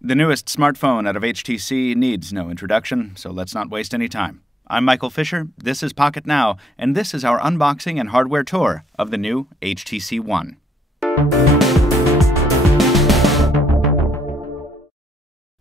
The newest smartphone out of HTC needs no introduction, so let's not waste any time. I'm Michael Fisher, this is Pocketnow, and this is our unboxing and hardware tour of the new HTC One.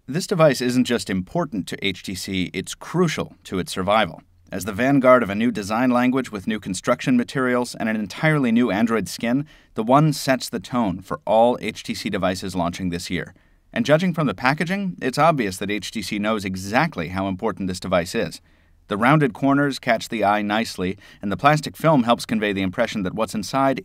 This device isn't just important to HTC, it's crucial to its survival. As the vanguard of a new design language with new construction materials and an entirely new Android skin, the One sets the tone for all HTC devices launching this year. And judging from the packaging, it's obvious that HTC knows exactly how important this device is. The rounded corners catch the eye nicely, and the plastic film helps convey the impression that what's inside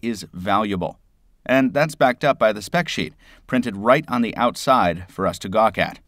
is valuable. And that's backed up by the spec sheet, printed right on the outside for us to gawk at.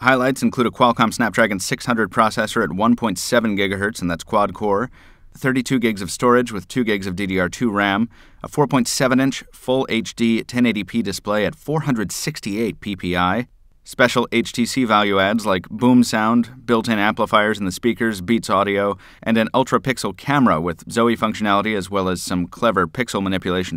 Highlights include a Qualcomm Snapdragon 600 processor at 1.7 GHz, and that's quad core, 32 gigs of storage with 2 gigs of DDR2 RAM, a 4.7 inch Full HD 1080p display at 468 ppi, special HTC value adds like BoomSound, built in amplifiers in the speakers, Beats audio, and an UltraPixel camera with Zoe functionality as well as some clever pixel manipulation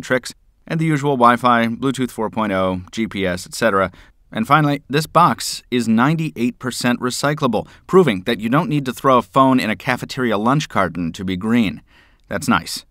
tricks, and the usual Wi Fi, Bluetooth 4.0, GPS, etc. And finally, this box is 98% recyclable, proving that you don't need to throw a phone in a cafeteria lunch carton to be green. That's nice.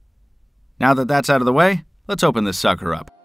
Now that that's out of the way, let's open this sucker up.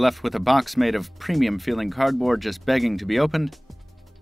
We're left with a box made of premium feeling cardboard just begging to be opened.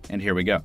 And here we go.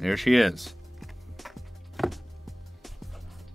There she is.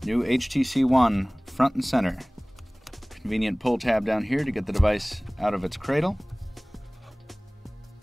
New HTC One front and center. Convenient pull tab down here to get the device out of its cradle.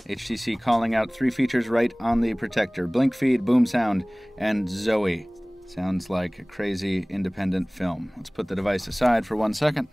HTC calling out three features right on the protector blink feed, BoomSound, and Zoe. Sounds like a crazy independent film. Let's put the device aside for one second.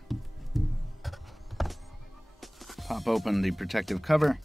Pop open the protective cover.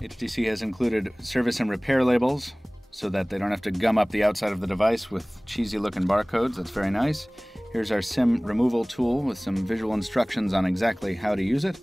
HTC has included service and repair labels so that they don't have to gum up the outside of the device with cheesy looking barcodes. That's very nice. Here's our SIM removal tool with some visual instructions on exactly how to use it.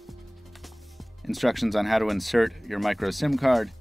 Instructions on how to insert your micro SIM card,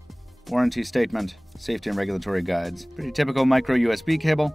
warranty statement, safety and regulatory guides. Pretty typical micro USB cable.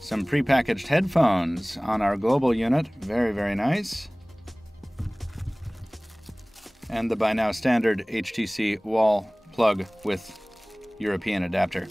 Some prepackaged headphones on our global unit. Very, very nice. And the by now standard HTC wall plug with European adapter.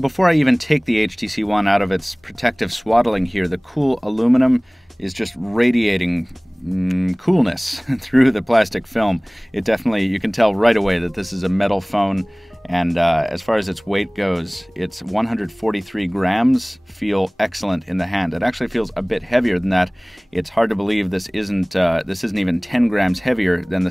Before I even take the HTC One out of its protective swaddling here, the cool aluminum is just radiating mm, coolness through the plastic film. It definitely, you can tell right away that this is a metal phone. And uh, as far as its weight goes, it's 143 grams. Feel excellent in the hand. It actually feels a bit heavier than that. It's hard to believe this isn't uh, this isn't even 10 grams heavier than the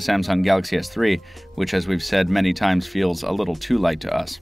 Samsung Galaxy S3, which, as we've said many times, feels a little too light to us.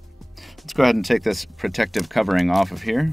Let's go ahead and take this protective covering off of here.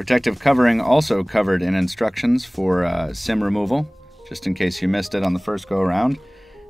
Protective covering also covered in instructions for uh, SIM removal, just in case you missed it on the first go around.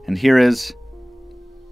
And here is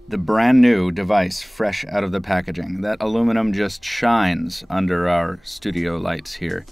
the brand new device fresh out of the packaging. That aluminum just shines under our studio lights here.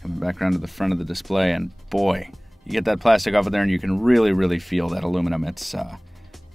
Coming back around to the front of the display, and boy, you get that plastic off of there, and you can really, really feel that aluminum. It's uh,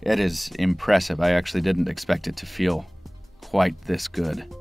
it is impressive. I actually didn't expect it to feel quite this good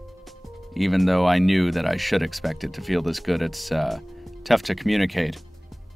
even though I knew that I should expect it to feel this good. It's uh, tough to communicate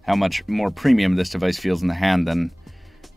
how much more premium this device feels in the hand than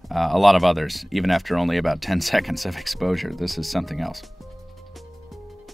uh, a lot of others, even after only about 10 seconds of exposure. This is something else.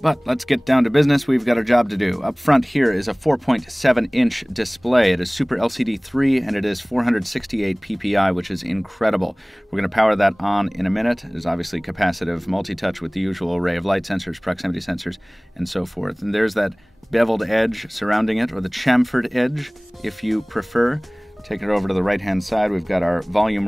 But let's get down to business. We've got a job to do. Up front here is a 4.7 inch display. It is Super LCD 3 and it is 468 ppi, which is incredible. We're going to power that on in a minute. It is obviously capacitive multi touch with the usual array of light sensors, proximity sensors, and so forth. And there's that beveled edge surrounding it, or the chamfered edge, if you prefer. Taking it over to the right hand side, we've got our volume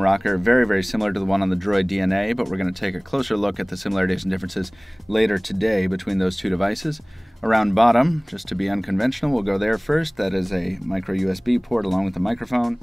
rocker, very, very similar to the one on the Droid DNA, but we're going to take a closer look at the similarities and differences later today between those two devices. Around bottom, just to be unconventional, we'll go there first. That is a micro USB port along with the microphone.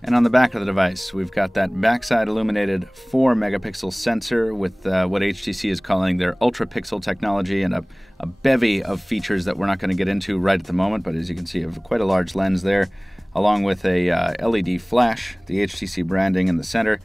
And on the back of the device, we've got that backside illuminated 4 megapixel sensor with uh, what HTC is calling their UltraPixel technology and a, a bevy of features that we're not going to get into right at the moment, but as you can see, quite a large lens there, along with a uh, LED flash, the HTC branding in the center,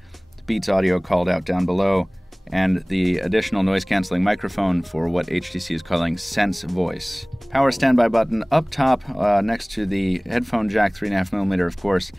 Beats audio called out down below, and the additional noise canceling microphone for what HTC is calling Sense Voice. Power standby button up top uh, next to the headphone jack, 3.5mm, of course.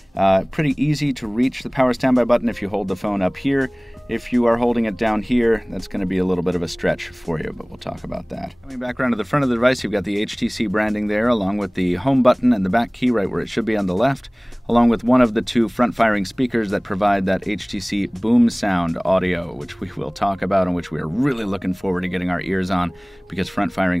Uh, pretty easy to reach the power standby button if you hold the phone up here. If you are holding it down here, that's going to be a little bit of a stretch for you, but we'll talk about that. Coming back around to the front of the device, you've got the HTC branding there, along with the home button and the back key right where it should be on the left, along with one of the two front-firing speakers that provide that HTC BoomSound audio, which we will talk about and which we are really looking forward to getting our ears on because front-firing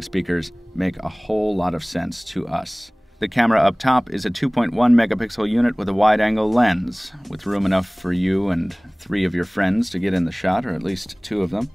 speakers make a whole lot of sense to us. The camera up top is a 2.1 megapixel unit with a wide angle lens, with room enough for you and three of your friends to get in the shot, or at least two of them.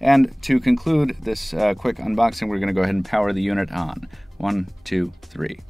And to conclude this uh, quick unboxing, we're going to go ahead and power the unit on. One, two, three.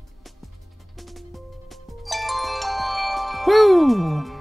Woo!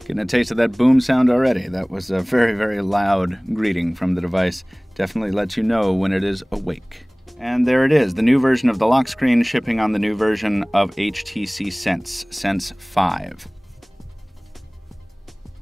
Getting a taste of that BoomSound already. That was a very, very loud greeting from the device. Definitely lets you know when it is awake. And there it is, the new version of the lock screen shipping on the new version of HTC Sense, Sense 5.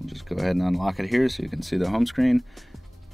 I'll just go ahead and unlock it here so you can see the home screen.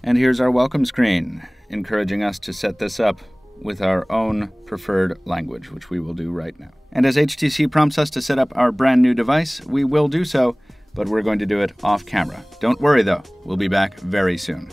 And here's our welcome screen, encouraging us to set this up with our own preferred language, which we will do right now. And as HTC prompts us to set up our brand new device, we will do so, but we're going to do it off camera. Don't worry though, we'll be back very soon.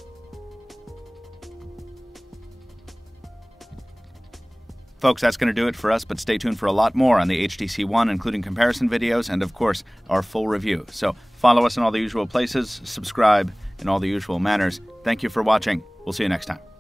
Folks, that's going to do it for us, but stay tuned for a lot more on the HTC One, including comparison videos and, of course, our full review. So follow us in all the usual places, subscribe in all the usual manners. Thank you for watching. We'll see you next time.